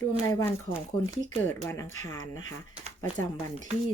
ดวงรายวันของคนที่เกิดวันอังคารนะคะ ประจำวันที่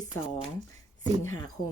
2 สิงหาคม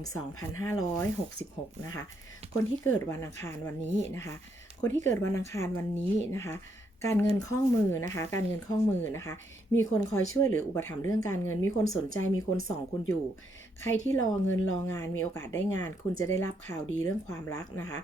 2566 นะคะ คนที่เกิดวันอังคารวันนี้นะคะ คนที่เกิดวันอังคารวันนี้นะคะ การเงินคล่องมือนะคะ การเงินคล่องมือนะคะ มีคนคอยช่วยหรืออุปถัมภ์เรื่องการเงิน มีคนสนใจ มีคนส่องคุณอยู่ ใครที่รอเงินรองาน มีโอกาสได้งาน คุณจะได้รับข่าวดีเรื่องความรักนะคะ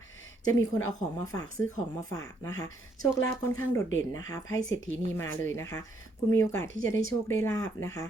จะมีคนเอาของมาฝากซื้อของมาฝากนะคะ โชคลาภค่อนข้างโดดเด่นนะคะ ไพ่เศรษฐีนีมาเลยนะคะ คุณมีโอกาสที่จะได้โชคได้ลาบนะคะ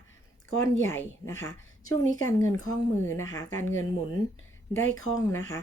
ก้อนใหญ่นะคะ ช่วงนี้การเงินคล่องมือนะคะ การเงินหมุนได้คล่องนะคะ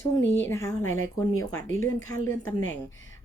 ช่วงนี้นะคะหลายๆ คนมีโอกาสได้เลื่อนขั้นเลื่อนตำแหน่ง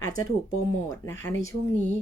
อาจจะถูกโปรโมทนะคะในช่วงนี้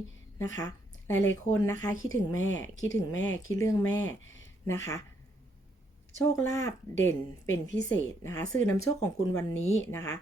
นะคะ หลายๆ คนนะคะคิดถึงแม่คิดถึงแม่คิดเรื่องแม่นะคะโชคลาภเด่นเป็นพิเศษนะคะสื่อนำโชคของคุณวันนี้นะคะ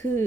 คือ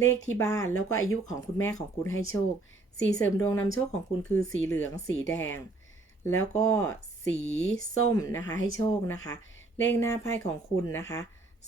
เลขที่บ้านแล้วก็อายุของคุณแม่ของคุณให้โชค สีเสริมดวงนำโชคของคุณคือสีเหลือง สีแดง แล้วก็สีส้มนะคะให้โชคนะคะ เลขหน้าไพ่ของคุณนะคะ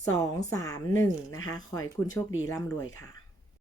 2 3 1 นะคะ ขอให้คุณโชคดีร่ำรวยค่ะ